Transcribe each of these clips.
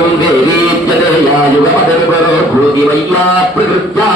త్వం వేదీత్యదేయాయుగపదవిపరో భూతి వయ్యా ప్రకృత్యా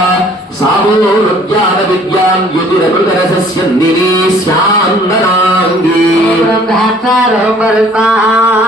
సామోరుజ్ఞాన విద్యాం యుతిరమృతరసస్యందినీ స్యాన్నరాంగీ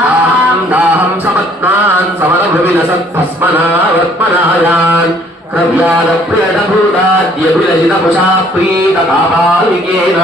అహం దాహం సమత్నాన్ సమరభువిలసత్భస్మనావర్త్మనాయాన్ క్రవ్యాల ప్రియడభూతాద్యభిలజిత పుషా ప్రీత తాపాలికేన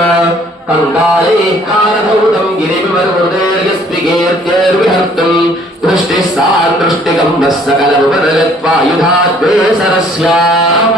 కంగాళే కాలధౌతం గిరివివర్మృదేర్యస్త్రికేర్త్యేర్విహర్తం దృష్టిः गम्भः सकलम् वरगत्वायुधाद्वे सरस्याम्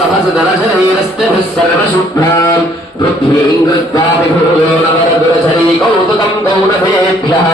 सहसदरशरीरस्तिभिः सर्वशुभ्राम् पृथ्वीम् कृत्वा विभूयो नवरदुरशरी कौतुकम् गौरवेभ्यः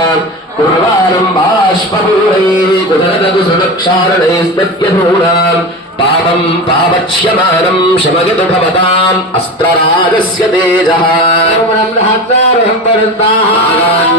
कुर्वारम् बाष्पभूरैः कुदरदुसृणक्षारणैस्तभ्यधूराम् పాపం పావక్ష్యమానం శమయతు భవతాం అస్త్రరాజస్య తేజః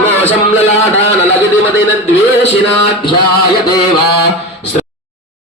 మోషం లలాటానలగితిమతిన ద్వేషినాధ్యాయదేవ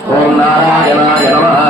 ఓం నారాయణాయ నమః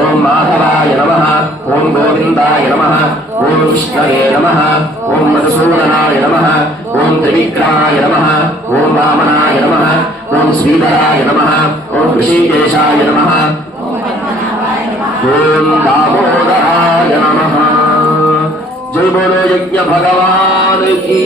ఓం మాధవాయ నమః ఓం గోవిందాయ నమః ఓం విష్ణవే నమః ఓం మధుసూదనాయ నమః ఓం త్రివిక్రమాయ నమః ఓం వామనాయ నమః ఓం శ్రీధరాయ నమః ఓం ఋషికేశాయ నమః ఓం దామోదరాయ నమ జై బోలో యజ్ఞ భగవాన్ కీ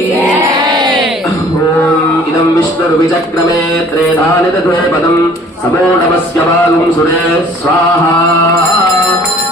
ఓం ఇదం విష్ణుర్విచక్రమే త్రేధాని తథే పదం సమోఢమస్య బాలం సురే స్వాహ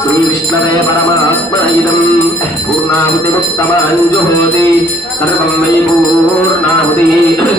శ్రీ విష్ణవే పరమాత్మన ఇదం పూర్ణాహుతిముక్తమాంజుహోతి సర్వం వై పూర్ణాహుతి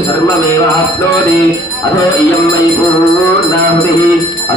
సర్వమేవాప్నోతి అథో ఇయం వై పూర్ణాహుతి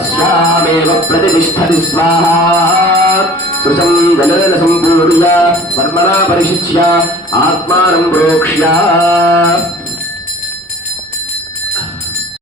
తస్యామేవ ప్రతిష్టతి స్వాహా సృజం జలేన సంపూర్య వర్మణా పరిశిచ్య ఆత్మానం ప్రోక్ష్యా